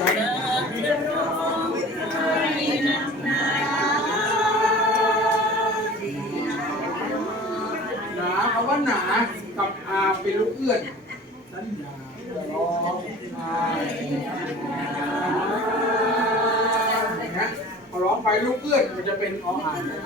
หนาคำว่าหนากับอาเป็นลูกเอื้อนสัญญาร้องไห้นะพอร้องไปลูกเอื้อนมันจะเป็นออ่านนะ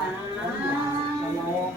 จะร้อง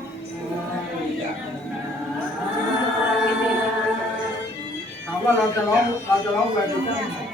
ถามว่าเราจะร้องเราจะร้องแบบนี้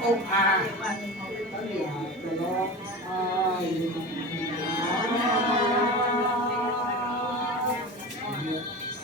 องอาสัญญา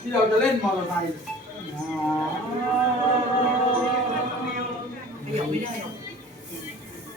ที่เราจะเล่นมอเตอร์ไซค์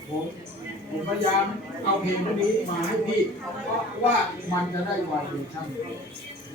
ผมผมพยายามเอาเพลงนี้มาให้พี่เพราะว่ามันจะได้วายเวอร์ชัน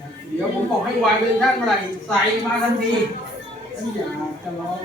นเดี๋ยวผมบอกให้วายเวอร์ชันเมื่อไหร่ใส่มาทันทีฉันอยากจะร้อง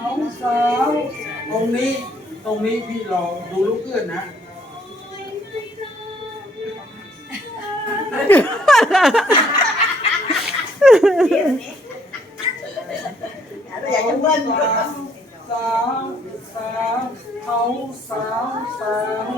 เขาสาวตรงนี้ตรงนี้พี่ลองดูลูกเอื้อนนะอยากจะเบิ้ลสาวสาวเขาสาวสาว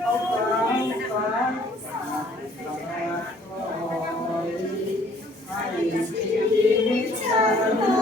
เขาสาวสาวสาวให้ชีวิตฉันตรง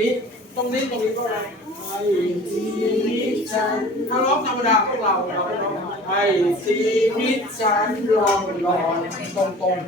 นี้ ตรงนี้ตรงนี้ก็ได้ให้ชีวิตฉันถ้าร้องธรรมดาพวกเราเราไม่ร้องให้ชีวิตฉันลองลอยตรงตรง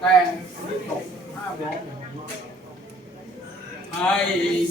แต่งนี้ตกห้าร้องให้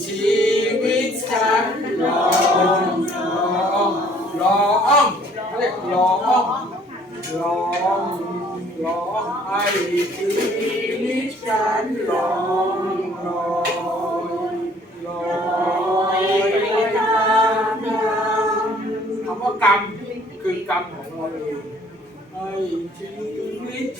ชีวิตฉันลองลองลองเขาเรียกลองลองลองให้ชีวิตฉันลอง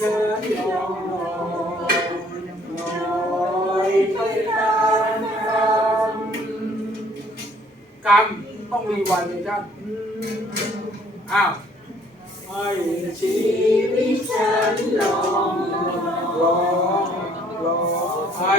ฉันลองลอยลอยไปตามกรรมกรรมต้องมีวันเลยจ้ะอ้าวให้ชีวิตฉันลองลองลองให้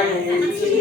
ชี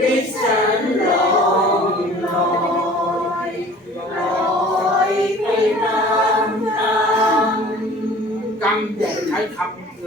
วิตฉันลอง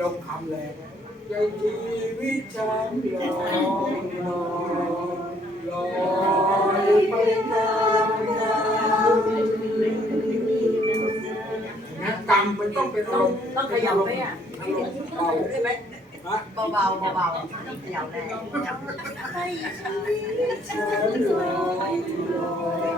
ลงคำแรงให้ชีวิตฉันลองลอยลอยไปตามกรรมนะกรรมมันต้องเป็นอารมต้องขยับไหมอะอารมณ์เบาได้ไหมฮะเบาเบาเบาเบาขยับแรงเย็บให้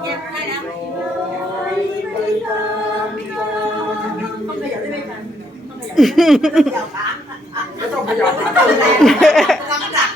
นะ ไม่ต้องขยับขาต้องแรงกำจัด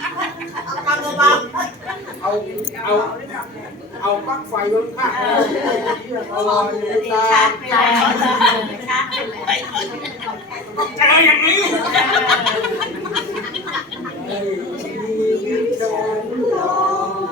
เอากำเบาเอาเอาเอาปลั๊กไฟไว้ข้างเอาลอยตามกรรมต้องเจออย่างนี้ให้ชีวิตฉันลอ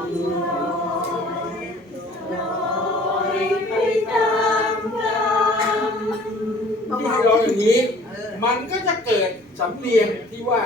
งลอยไปตามกรรมที่เราอย่างนี้ มันก็จะเกิดสำเนียงที่ว่า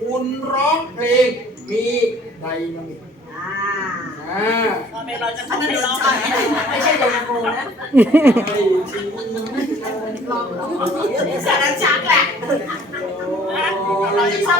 คุณร้องเพลงมีไดนามิกอ่าอ่าเราจะทำให้ร้องไม่ใช่โดนโกนะให้ชีวิตฉันลองสารชักแหละเราจะชอบ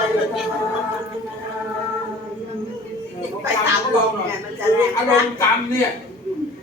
ไปตามลมเนี่ยมันจะแรงอารมณ์กรรมเนี่ย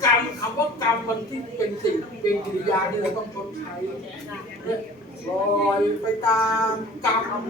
กรรมคำว่ากรรมมันที่เป็นสิ่งเป็นกิริยาที่เราต้องชดใช้เนี่ย ลอยไปตามกรรม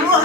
ร่วง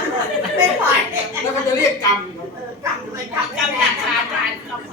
ไม่ปล่อยแล้วก็จะเรียกกรรมครับกำเลยกำกำอยากขาดการกำ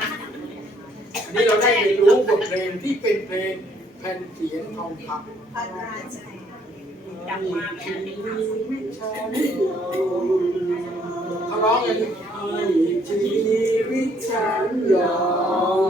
อันนี้เราได้เรียนรู้บทเพลงที่เป็นเพลงแผ่นเสียงทองคำพันราชให้ชีวิตฉันเขาร้องอย่างนี้ให้ชีวิตฉันยอ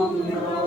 มนอ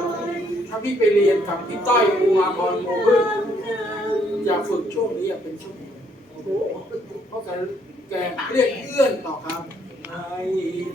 นถ้าพี่ไปเรียนกับพี่ต้อยอุมาพรโมพึ่ งจะฝึกช่วงนี้เป็นชั่วโมงโอ้โหเพราะแกแกเรียกเอื้อนต่อครับให้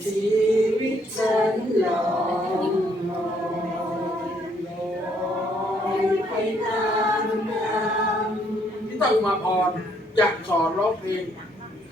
ชีวิตฉันยอมนอนลอยไปตามกรรมพี่ต้อยอุมาพรจะสอนร้องเพลง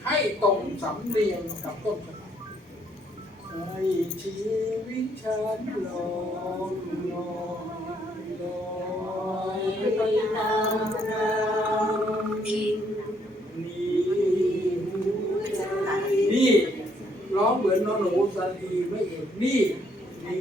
ให้ตรงสำเนียงกับต้นฉบับให้ชีวิตฉันลองลองลอยไปตามน้ำ ร้องเหมือนน้องหนูสันดีไม่เอกนี่นี่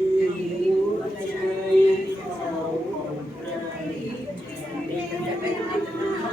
หัวใจเขา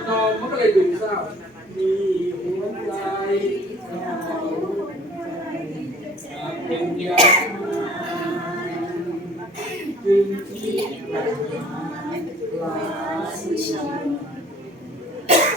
นอนมันก็เลยดูเศร้านี่หัวใจเขาเป็นยาจึงที่ลา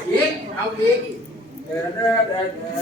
อีกเอาอีกเด้อเอเด้อ